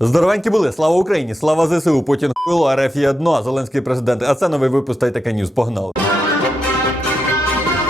Здоровенькі були, слава Україні, слава ЗСУ, Путін хуйло, РФ є дно, Зеленський президент. А це новий випуск Тайтека Ньюз. Погнали.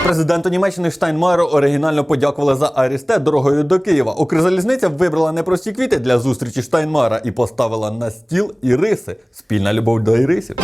Президенту Німеччини Штайнмайеру оригінально подякували за Арісте дорогою до Києва. Укрзалізниця вибрала непрості квіти для зустрічі Штайнмайера і поставила на стіл іриси. Спільна любов до ірисів.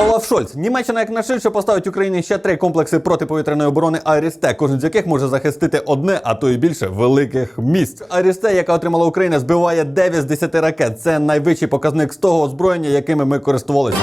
Олаф Шольц. Німеччина як наширше поставить Україні ще три комплекси протиповітряної оборони Арісте, кожен з яких може захистити одне, а то і більше великих місць. Арісте, яка отримала Україна, збиває 9 з 10 ракет. Це найвищий показник з того озброєння, якими ми користувалися.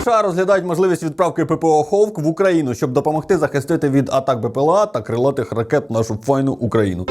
США розглядають можливість відправки ППО Ховк в Україну, щоб допомогти захистити від атак БПЛА та крилатих ракет нашу файну Україну.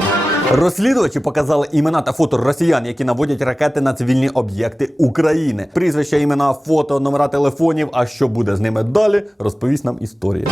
Розслідувачі показали імена та фото росіян, які наводять ракети на цивільні об'єкти України. Прізвища, імена, фото, номера телефонів. А що буде з ними далі, розповість нам історія.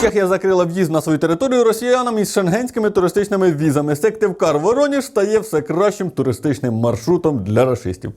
Чехія закрила в'їзд на свою територію росіянам із шенгенськими туристичними візами. Сективкар Вороніж стає все кращим туристичним маршрутом для рашистів.